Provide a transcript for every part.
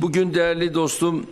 Bugün değerli dostum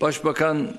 Başbakan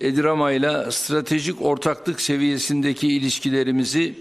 Edirama ile stratejik ortaklık seviyesindeki ilişkilerimizi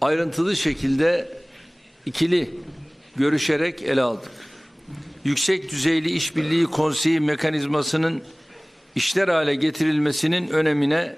ayrıntılı şekilde ikili görüşerek ele aldık. Yüksek düzeyli işbirliği konseyi mekanizmasının işler hale getirilmesinin önemine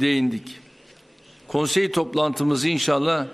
değindik. Konsey toplantımızı inşallah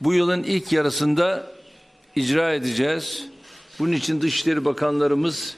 bu yılın ilk yarısında icra edeceğiz. Bunun için Dışişleri Bakanlarımız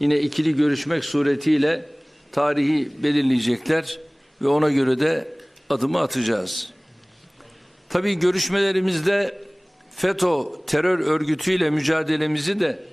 yine ikili görüşmek suretiyle tarihi belirleyecekler ve ona göre de adımı atacağız. Tabii görüşmelerimizde FETÖ terör örgütüyle mücadelemizi de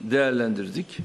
değerlendirdik.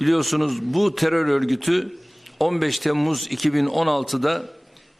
Biliyorsunuz bu terör örgütü 15 Temmuz 2016'da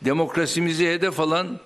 demokrasimizi hedef alan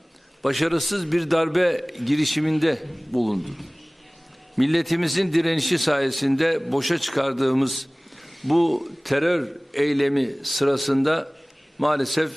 başarısız bir darbe girişiminde bulundu. Milletimizin direnişi sayesinde boşa çıkardığımız bu terör eylemi sırasında maalesef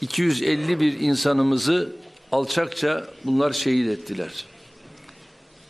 251 insanımızı alçakça bunlar şehit ettiler.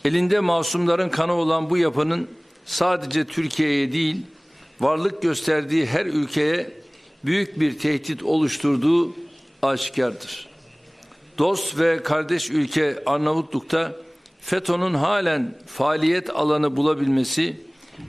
Elinde masumların kanı olan bu yapının sadece Türkiye'ye değil, varlık gösterdiği her ülkeye büyük bir tehdit oluşturduğu aşikardır. Dost ve kardeş ülke Arnavutluk'ta FETÖ'nün halen faaliyet alanı bulabilmesi,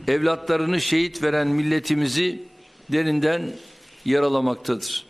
evlatlarını şehit veren milletimizi derinden yaralamaktadır.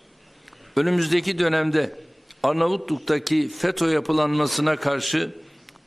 Önümüzdeki dönemde Arnavutluk'taki FETÖ yapılanmasına karşı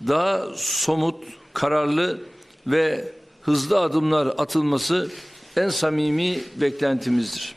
daha somut, kararlı ve hızlı adımlar atılması en samimi beklentimizdir.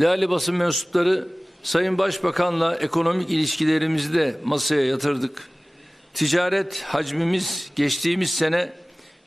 Değerli basın mensupları, Sayın Başbakan'la ekonomik ilişkilerimizi de masaya yatırdık. Ticaret hacmimiz geçtiğimiz sene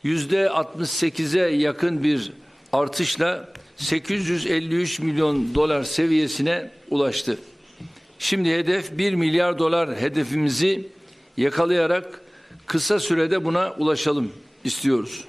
yüzde 68'e yakın bir artışla 853 milyon dolar seviyesine ulaştı. Şimdi hedef 1 milyar dolar hedefimizi yakalayarak kısa sürede buna ulaşalım istiyoruz.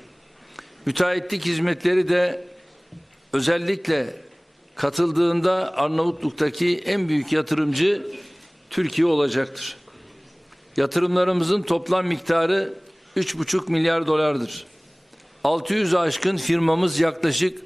Müteahhitlik hizmetleri de özellikle katıldığında Arnavutluk'taki en büyük yatırımcı Türkiye olacaktır. Yatırımlarımızın toplam miktarı 3,5 milyar dolardır. 600 aşkın firmamız yaklaşık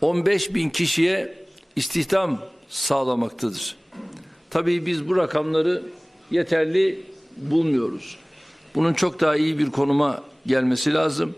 15 bin kişiye istihdam sağlamaktadır. Tabii biz bu rakamları yeterli bulmuyoruz. Bunun çok daha iyi bir konuma gelmesi lazım.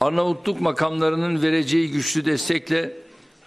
Arnavutluk makamlarının vereceği güçlü destekle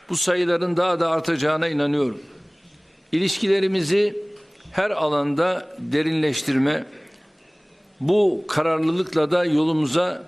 bu sayıların daha da artacağına inanıyorum. İlişkilerimizi her alanda derinleştirme, bu kararlılıkla da yolumuza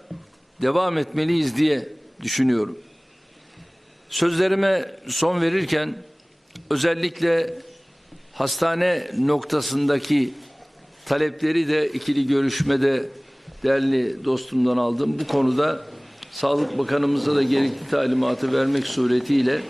devam etmeliyiz diye düşünüyorum. Sözlerime son verirken özellikle hastane noktasındaki talepleri de ikili görüşmede değerli dostumdan aldım. Bu konuda Sağlık Bakanımıza da gerekli talimatı vermek suretiyle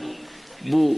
bu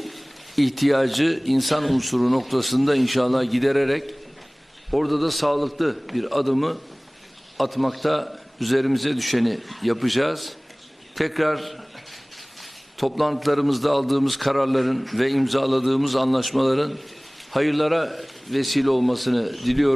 ihtiyacı insan unsuru noktasında inşallah gidererek orada da sağlıklı bir adımı atmakta üzerimize düşeni yapacağız. Tekrar toplantılarımızda aldığımız kararların ve imzaladığımız anlaşmaların hayırlara vesile olmasını diliyorum.